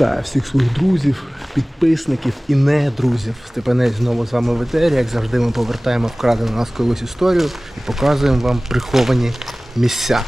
Вітаю всіх своїх друзів, підписників і не друзів. Степанець знову з вами в етері. Як завжди, ми повертаємо вкрадену нас колись історію і показуємо вам приховані місця.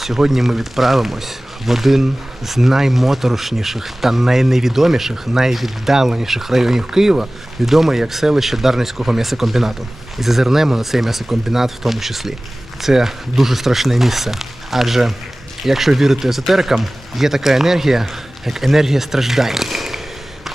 Сьогодні ми відправимось в один з наймоторошніших та найневідоміших, найвіддаленіших районів Києва, відомий як селище Дарницького м'ясокомбінату. І зазирнемо на цей м'ясокомбінат в тому числі. Це дуже страшне місце, адже якщо вірити езотерикам, є така енергія, як енергія страждань.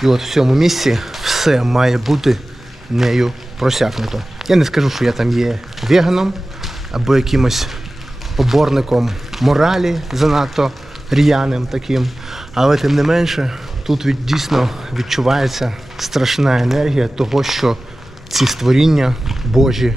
І от в цьому місці все має бути нею просякнуто. Я не скажу, що я там є веганом або якимось поборником моралі занадто р'яним таким. Але тим не менше, тут від, дійсно відчувається страшна енергія того, що ці створіння Божі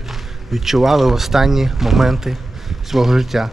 відчували в останні моменти свого життя.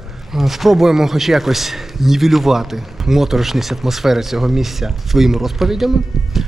Спробуємо хоч якось нівелювати моторошність атмосфери цього місця своїми розповідями,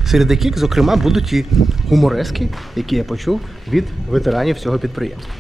серед яких, зокрема, будуть і гуморески, які я почув від ветеранів цього підприємства.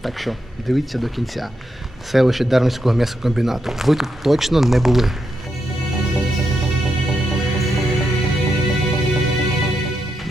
Так що дивіться до кінця. Селище Дарницького м'ясокомбінату. Ви тут точно не були.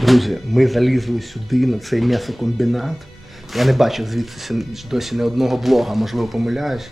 Друзі, ми залізли сюди, на цей м'ясокомбінат. Я не бачив звідси досі не одного блога, можливо, помиляюсь.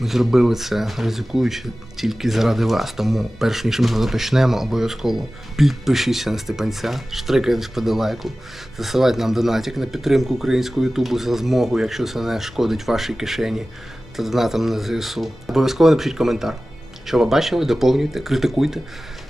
Ми зробили це ризикуючи тільки заради вас. Тому перш ніж ми розпочнемо, обов'язково підпишіться на Степанця, штрикайте вподобайку, засилайте нам донатик на підтримку українського ютубу за змогу, якщо це не шкодить вашій кишені та донатам на ЗСУ. Обов'язково напишіть коментар. Що ви бачили, доповнюйте, критикуйте.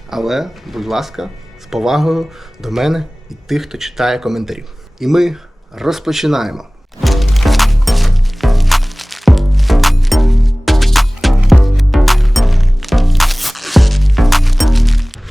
Але, будь ласка, з повагою до мене і тих, хто читає коментарі. І ми розпочинаємо.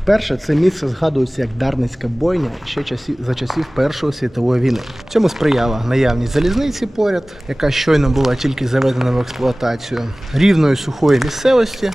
Вперше це місце згадується як Дарницька бойня ще часів за часів Першої світової війни. Цьому сприяла наявність залізниці поряд, яка щойно була тільки заведена в експлуатацію, рівної сухої місцевості,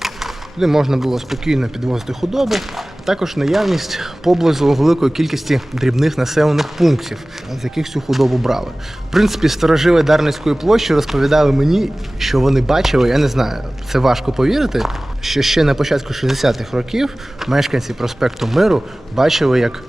куди можна було спокійно підвозити худобу, а також наявність поблизу великої кількості дрібних населених пунктів, з яких цю худобу брали. В принципі, старожили Дарницької площі розповідали мені, що вони бачили, я не знаю, це важко повірити. Що ще на початку 60-х років мешканці проспекту Миру бачили, як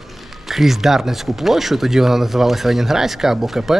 крізь Дарницьку площу, тоді вона називалася Ленінградська або КП,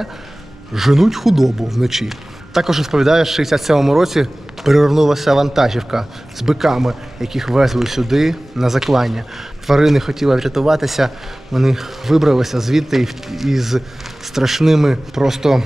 женуть худобу вночі. Також розповідає, що в 67-му році перевернулася вантажівка з биками, яких везли сюди на заклання. Тварини хотіли врятуватися, вони вибралися звідти і із страшними, просто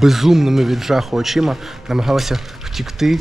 безумними від жаху очима намагалися втікти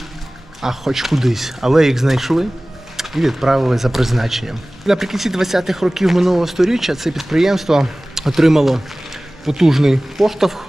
а хоч кудись, але їх знайшли і відправили за призначенням. Наприкінці 20-х років минулого століття це підприємство отримало потужний поштовх,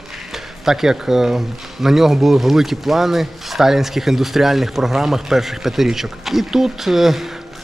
так як е, на нього були великі плани в сталінських індустріальних програмах перших п'ятирічок. І тут е,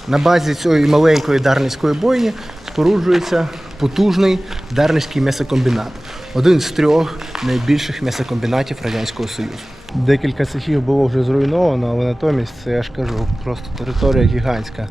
на базі цієї маленької дарницької бойні споруджується потужний дарницький м'ясокомбінат, один з трьох найбільших м'ясокомбінатів Радянського Союзу. Декілька цехів було вже зруйновано, але натомість це я ж кажу, просто територія гігантська.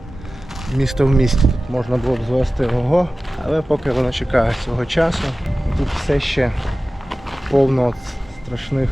Місто в місті тут можна було б звести ого, але поки воно чекає свого часу, тут все ще повно страшних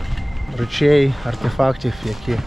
речей, артефактів, які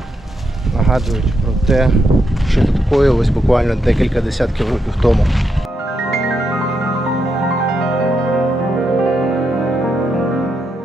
нагадують про те, що тут коїлось буквально декілька десятків років тому.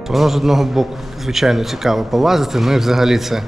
Воно з одного боку, звичайно, цікаво полазити. Ну і взагалі це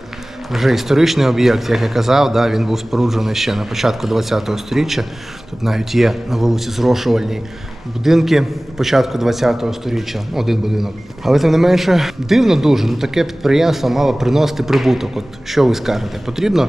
вже історичний об'єкт, як я казав, да, він був споруджений ще на початку ХХ століття. Тут навіть є на вулиці зрошувальні будинки початку ХХ століття, один будинок. Але тим не менше, дивно дуже, ну таке підприємство мало приносити прибуток. От що ви скажете? Потрібно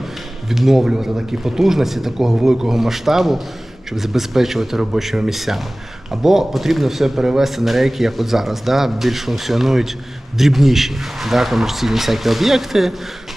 відновлювати такі потужності такого великого масштабу щоб забезпечувати робочими місцями. Або потрібно все перевести на рейки, як от зараз, да? більш функціонують дрібніші да? комерційні всякі об'єкти,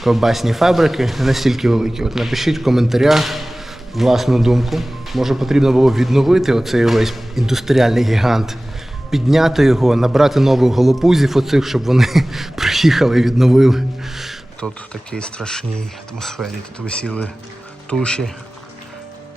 ковбасні фабрики, настільки великі. От напишіть в коментарях власну думку. Може потрібно було відновити оцей весь індустріальний гігант, підняти його, набрати нових голопузів оцих, щоб вони приїхали і відновили. Тут в такій страшній атмосфері, тут висіли туші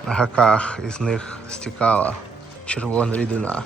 на гаках із них стікала червона рідина.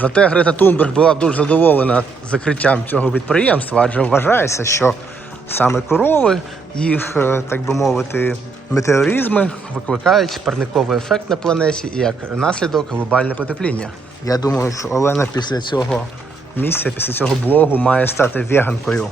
Зате Грета Тунберг була дуже задоволена закриттям цього підприємства, адже вважається, що саме корови, їх, е, так би мовити, метеоризми викликають парниковий ефект на планеті і як наслідок глобальне потепління. Я думаю, що Олена після цього місця, після цього блогу має стати веганкою.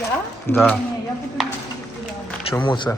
Я? Да. Ні, ні, я буду. Чому це?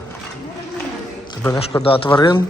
Тобі не шкода тварин?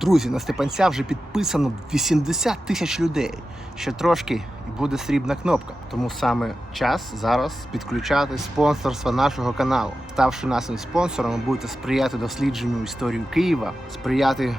Друзі, на Степанця вже підписано 80 тисяч людей. Ще трошки буде срібна кнопка. Тому саме час зараз підключати спонсорство нашого каналу. Ставши нашим спонсором, будете сприяти дослідженню історії Києва, сприяти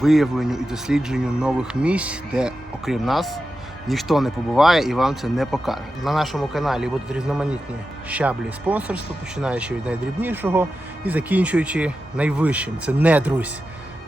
виявленню і дослідженню нових місць, де, окрім нас, ніхто не побуває і вам це не покаже. На нашому каналі будуть різноманітні щаблі спонсорства, починаючи від найдрібнішого і закінчуючи найвищим. Це не друзі.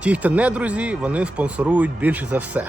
Ті, хто не друзі, вони спонсорують більше за все.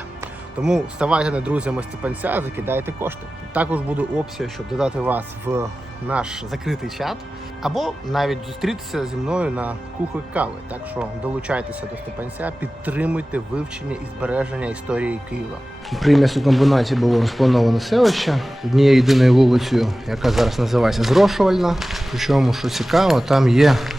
Тому ставайте не друзями Степанця, закидайте кошти. Також буде опція, щоб додати вас в наш закритий чат, або навіть зустрітися зі мною на кухні кави. Так що долучайтеся до Степанця, підтримуйте вивчення і збереження історії Києва. При м'ясокомбінаті було розплановане селище однією єдиною вулицею, яка зараз називається Зрошувальна. Причому, що цікаво, там є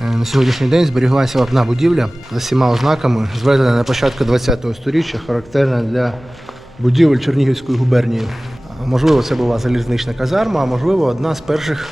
На сьогоднішній день зберіглася одна будівля за всіма ознаками, зведена на початку ХХ століття, характерна для будівель Чернігівської губернії. Можливо, це була залізнична казарма, а можливо, одна з перших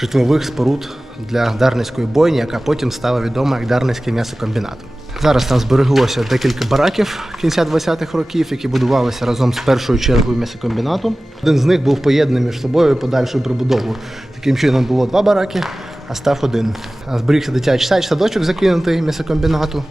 житлових споруд для Дарницької бойні, яка потім стала відома як Дарницький м'ясокомбінат. Зараз там збереглося декілька бараків кінця 20-х років, які будувалися разом з першою чергою м'ясокомбінату. Один з них був поєднаний між собою подальшою прибудовою. Таким чином було два бараки, а став один. Зберігся дитячий садочок, садочок закинутий м'ясокомбінату.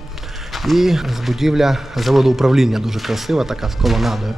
І з будівля заводу управління дуже красива, така з колонадою,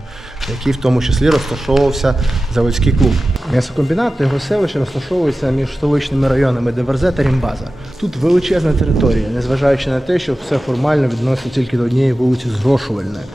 в якій в тому числі розташовувався заводський клуб. М'ясокомбінат та його селище розташовується між столичними районами Деверзе та Рімбаза. Тут величезна територія, незважаючи на те, що все формально відноситься тільки до однієї вулиці Зрошувальної.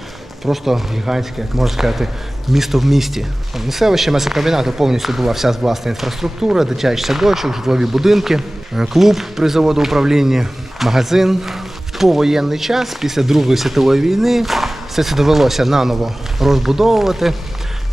Просто гігантське, як можна сказати, місто в місті. Селище м'ясокомбінату повністю була вся власна інфраструктура, дитячий садочок, житлові будинки, е, клуб при заводу управління, магазин. В повоєнний час, після Другої світової війни, все це довелося наново розбудовувати.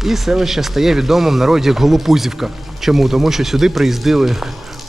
І селище стає відомим народі як Голопузівка. Чому? Тому що сюди приїздили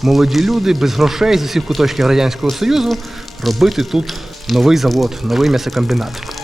молоді люди без грошей з усіх куточків Радянського Союзу робити тут новий завод, новий м'ясокомбінат.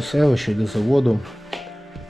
До селища, до заводу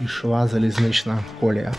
йшла залізнична колія.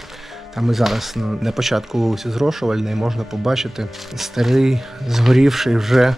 Там і зараз на початку вулиці Зрошувальної можна побачити старий, згорівший вже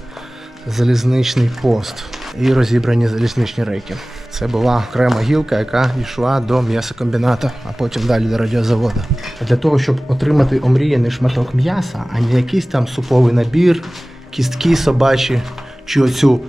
залізничний пост і розібрані залізничні рейки. Це була окрема гілка, яка йшла до м'ясокомбіната, а потім далі до радіозаводу. Для того, щоб отримати омріяний шматок м'яса, а не якийсь там суповий набір, кістки собачі чи оцю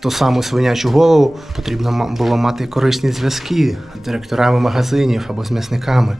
ту саму свинячу голову, потрібно було мати корисні зв'язки з директорами магазинів або з м'ясниками.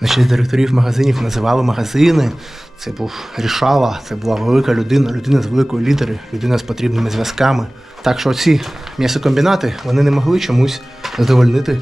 На честь директорів магазинів називали магазини. Це був рішала, це була велика людина, людина з великої літери, людина з потрібними зв'язками. Так що ці м'ясокомбінати вони не могли чомусь задовольнити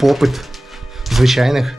попит звичайних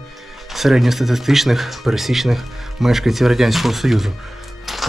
середньостатистичних пересічних мешканців Радянського Союзу.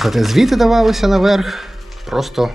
Зате звіти давалися наверх просто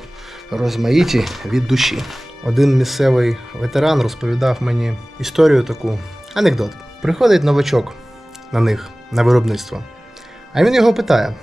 розмаїті від душі. Один місцевий ветеран розповідав мені історію таку, анекдот. Приходить новачок на них, на виробництво. А він його питає: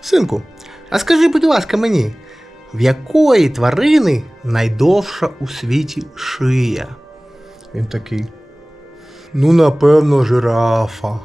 Синку, а скажи, будь ласка, мені, в якої тварини найдовша у світі шия? Він такий. Ну, напевно, жирафа.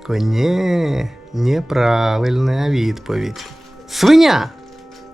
Такий, ні, неправильна відповідь. Свиня!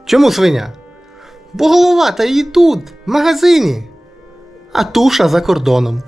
Чому свиня? Бо голова та її тут, в магазині. А туша за кордоном.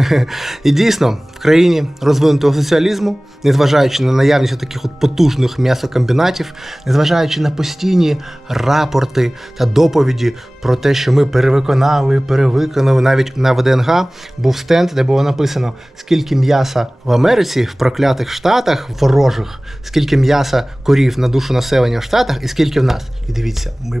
І дійсно, країні розвинутого соціалізму, незважаючи на наявність таких от потужних м'ясокомбінатів, незважаючи на постійні рапорти та доповіді про те, що ми перевиконали, перевиконали, навіть на ВДНГ був стенд, де було написано, скільки м'яса в Америці, в проклятих штатах, ворожих, скільки м'яса корів на душу населення в Штатах і скільки в нас. І дивіться, ми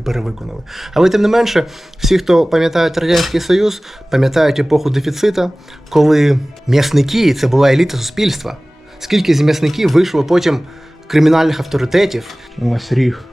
перевиконали. Але тим не менше, всі, хто пам'ятають Радянський Союз, пам'ятають епоху дефіцита, коли м'ясники це була еліта суспільства. Скільки з вийшло потім кримінальних авторитетів. Ось ріг.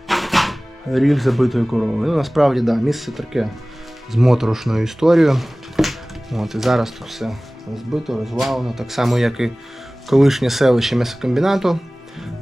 Ріг забитої корови. Ну, насправді, да, місце таке з моторошною історією. От, і зараз тут все розбито, розвалено, так само, як і колишнє селище м'ясокомбінату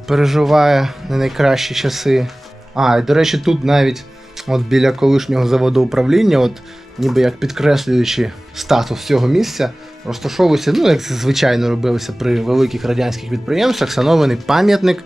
переживає не найкращі часи. А, і до речі, тут навіть от біля колишнього заводу управління, от ніби як підкреслюючи статус цього місця, розташовується, ну як це звичайно робилося при великих радянських підприємствах, встановлений пам'ятник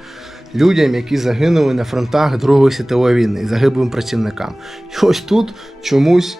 людям, які загинули на фронтах Другої світової війни, загиблим працівникам. І ось тут чомусь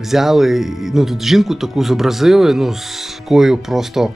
взяли, ну тут жінку таку зобразили, ну з такою просто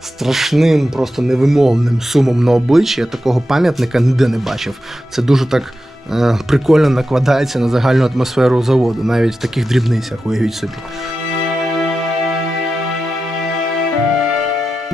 страшним, просто невимовним сумом на обличчі. Я такого пам'ятника ніде не бачив. Це дуже так е, прикольно накладається на загальну атмосферу заводу, навіть в таких дрібницях, уявіть собі.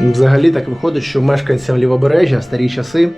Взагалі так виходить, що мешканцям лівобережжя старі часи,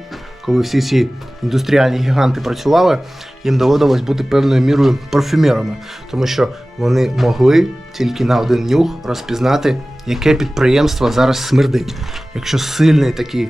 коли всі ці індустріальні гіганти працювали, їм доводилось бути певною мірою парфюмерами, тому що вони могли тільки на один нюх розпізнати, яке підприємство зараз смердить. Якщо сильний такий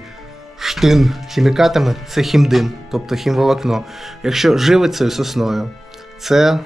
штин хімікатами, це хімдим, тобто хімволокно. Якщо живицею сосною, це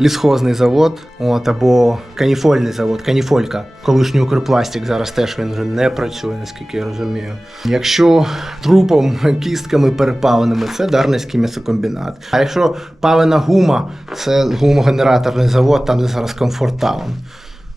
лісхозний завод, от, або каніфольний завод, каніфолька. Колишній Укрпластик зараз теж він вже не працює, наскільки я розумію. Якщо трупом, кістками перепаленими, це Дарницький м'ясокомбінат. А якщо палена гума, це гумогенераторний завод, там де зараз Комфорт Таун.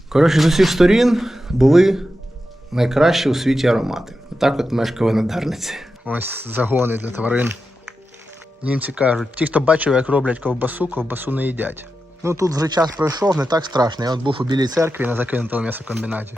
Коротше, з усіх сторін були найкращі у світі аромати. Отак от мешкали на Дарниці. Ось загони для тварин. Німці кажуть, ті, хто бачив, як роблять ковбасу, ковбасу не їдять. Ну тут вже час пройшов, не так страшно. Я от був у білій церкві на закинутому м'ясокомбінаті.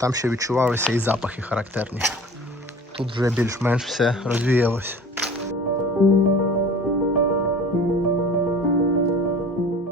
Там ще відчувалися і запахи характерні. Тут вже більш-менш все розвіялось.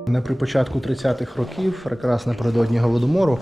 На при початку 30-х років, якраз напередодні Голодомору,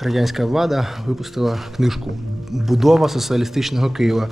радянська влада випустила книжку Будова соціалістичного Києва,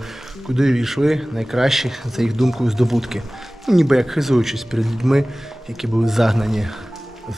куди війшли найкращі, за їх думкою, здобутки. Ніби як хизуючись перед людьми, які були загнані,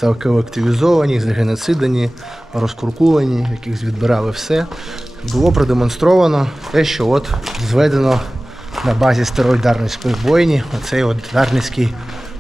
заколективізовані, загеноцидані, розкуркулені, яких відбирали все. Було продемонстровано те, що от зведено на базі старої Дарницької бойні, оцей от Дарницький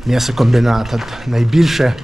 м'ясокомбінат. От найбільше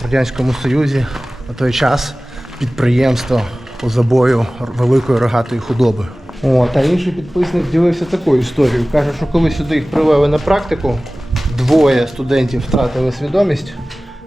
в Радянському Союзі на той час підприємство по забою великої рогатої худоби. О, та інший підписник ділився такою історією. Каже, що коли сюди їх привели на практику, двоє студентів втратили свідомість,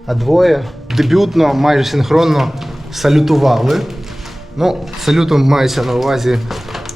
а двоє дебютно, майже синхронно салютували. Ну, салютом мається на увазі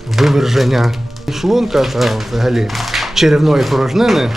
виверження шлунка та взагалі черевної порожнини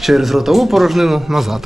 через ротову порожнину назад.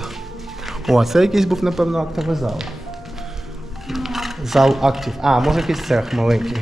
О, це якийсь був, напевно, актовий зал. Зал актів. А, може якийсь цех маленький.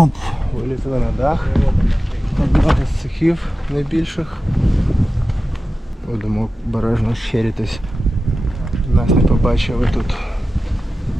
Оп, вилізли на дах. Одна з цехів найбільших. Будемо обережно щиритись. Нас не побачили тут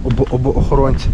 об, об охоронці.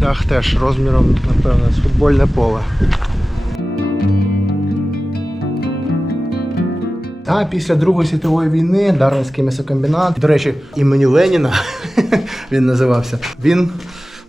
Дах теж розміром, напевно, з футбольне поле. А після Другої світової війни Дарницький м'ясокомбінат, до речі, імені Леніна він називався. Він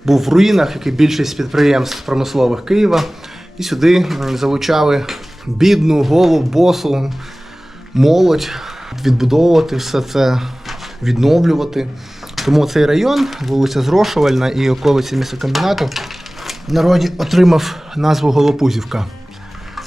був в руїнах, як і більшість підприємств промислових Києва. І сюди залучали бідну, голу, босу, молодь, відбудовувати все це, відновлювати. Тому цей район, вулиця Зрошувальна і околиці м'ясокомбінату, в народі отримав назву Голопузівка.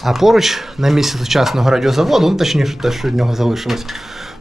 А поруч, на місці сучасного радіозаводу, ну точніше, те, що від нього залишилось,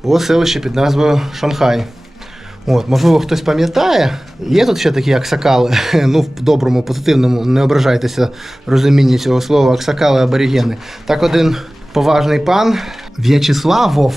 було селище під назвою Шанхай. От, можливо, хтось пам'ятає, є тут ще такі аксакали, ну в доброму, позитивному, не ображайтеся розумінні цього слова, аксакали аборігени. Так один поважний пан В'ячеславов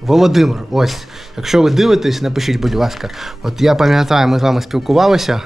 Володимир. Ось, якщо ви дивитесь, напишіть, будь ласка. От я пам'ятаю, ми з вами спілкувалися,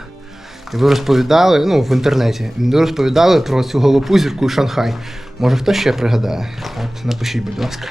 і ви розповідали, ну, в інтернеті, ви розповідали про цю голопузівку і Шанхай. Може хто ще пригадає? От, напишіть, будь ласка.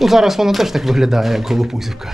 Ну, зараз воно теж так виглядає, як голопузівка.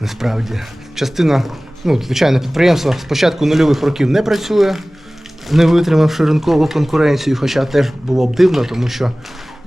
Насправді. Частина, ну, звичайно, підприємство з початку нульових років не працює, не витримавши ринкову конкуренцію, хоча теж було б дивно, тому що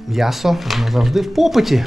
м'ясо воно завжди в попиті.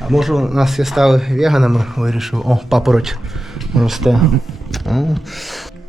А може у нас всі стали веганами, вирішив, о, папороть росте.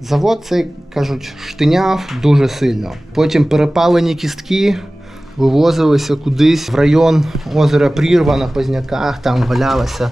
Завод цей, кажуть, штиняв дуже сильно. Потім перепалені кістки вивозилися кудись в район озера Прірва на Позняках, там валялася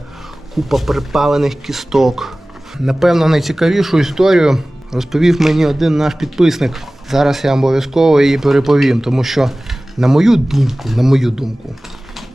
купа припалених кісток. Напевно, найцікавішу історію розповів мені один наш підписник. Зараз я обов'язково її переповім, тому що, на мою думку, на мою думку,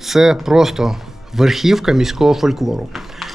це просто верхівка міського фольклору.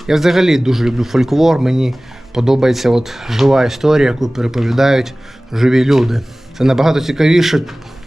Я взагалі дуже люблю фольклор. Мені подобається от жива історія, яку переповідають живі люди. Це набагато цікавіше,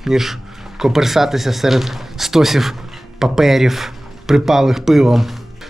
ніж коперсатися серед стосів паперів, припалих пивом.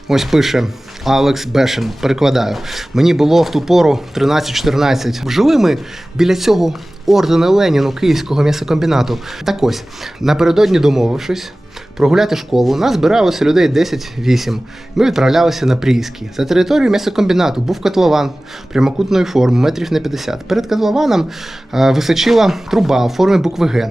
Ось пише Алекс Бешен. Перекладаю. Мені було в ту пору 13-14. Жили ми біля цього ордена Леніну Київського м'ясокомбінату. Так ось, напередодні домовившись. Прогуляти школу, нас збиралося людей 10-8. Ми відправлялися на Прійський. За територією м'ясокомбінату був котлован прямокутної форми, метрів на 50. Перед котлованом е, височила труба у формі букви Г,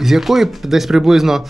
з якої десь приблизно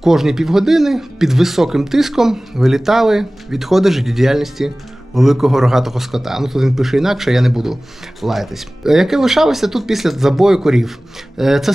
кожні півгодини під високим тиском вилітали відходи життєдіяльності великого рогатого скота. Ну тут він пише інакше, я не буду лаятись. Е, Яке лишалося тут після забою корів. Е, Це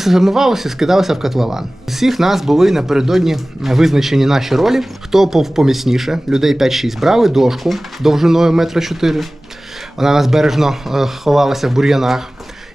і скидалося в котлован. Всіх нас були напередодні визначені наші ролі. Хто поміцніше, людей 5-6 брали дошку довжиною метра 4. Вона нас бережно е, ховалася в бур'янах.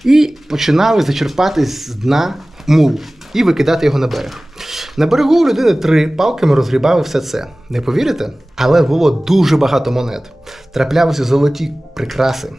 І починали зачерпати з дна мул і викидати його на берег. На берегу у людини три палками розгрібали все це. Не повірите? Але було дуже багато монет. Траплялися золоті прикраси,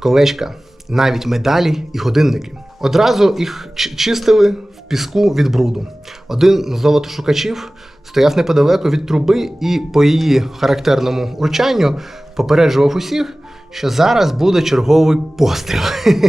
колечка, навіть медалі і годинники. Одразу їх чистили в піску від бруду. Один з золотошукачів стояв неподалеку від труби і по її характерному урчанню попереджував усіх, що зараз буде черговий постріл.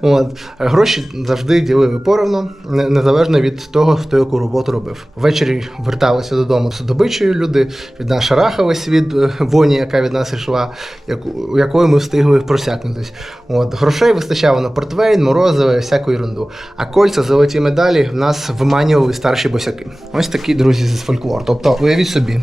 От. Гроші завжди ділили поровну, незалежно від того, хто яку роботу робив. Ввечері верталися додому з добичею. Люди від нас шарахались від е, воні, яка від нас йшла, яку, якою ми встигли просякнутись. От. Грошей вистачало на портвейн, морозиве, всяку ерунду. А кольця, золоті медалі в нас виманювали старші босяки. Ось такі друзі з фольклор. Тобто, уявіть собі.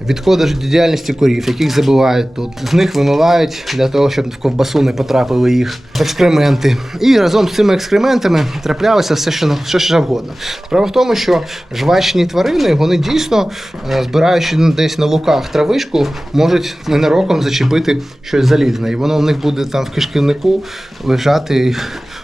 Відходи життєдіяльності корів, яких забивають тут. З них вимивають для того, щоб в ковбасу не потрапили їх екскременти. І разом з цими екскрементами траплялося все, що що завгодно. Справа в тому, що жвачні тварини, вони дійсно, е, збираючи десь на луках травишку, можуть ненароком зачепити щось залізне. І воно в них буде там в кишківнику лежати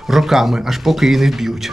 роками, аж поки її не вб'ють.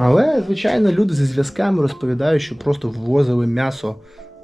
Але, звичайно, люди зі зв'язками розповідають, що просто ввозили м'ясо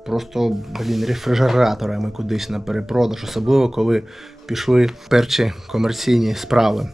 просто, блін, рефрижераторами кудись на перепродаж, особливо коли пішли перші комерційні справи.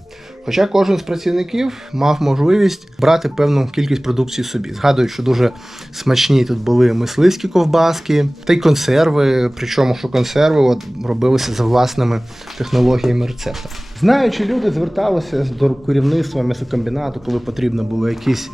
Хоча кожен з працівників мав можливість брати певну кількість продукції собі. Згадують, що дуже смачні тут були мисливські ковбаски та й консерви. Причому, що консерви от, робилися за власними технологіями рецептами. Знаючи, люди зверталися до керівництва м'ясокомбінату, коли потрібно було якісь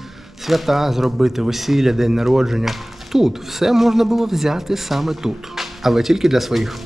свята зробити, весілля, день народження. Тут все можна було взяти саме тут, але тільки для своїх.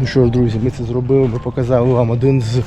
Ну що ж, друзі, ми це зробили. Ми показали вам один з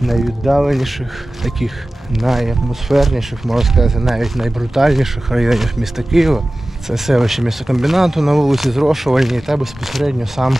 найвіддаленіших, таких найатмосферніших, можна сказати, навіть найбрутальніших районів міста Києва. Це селище м'ясокомбінату на вулиці Зрошувальній та безпосередньо сам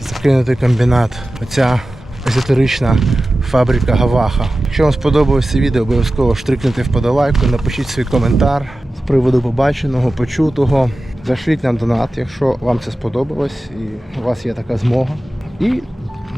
закинутий комбінат. Оця езотерична фабрика Гаваха. Якщо вам сподобалось це відео, обов'язково штрикнути вподобайку, напишіть свій коментар з приводу побаченого, почутого. Зашліть нам донат, якщо вам це сподобалось і у вас є така змога. І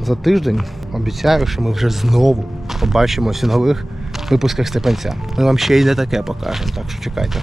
за тиждень обіцяю, що ми вже знову побачимося нових випусках Степанця. Ми вам ще й не таке покажемо, так що чекайте.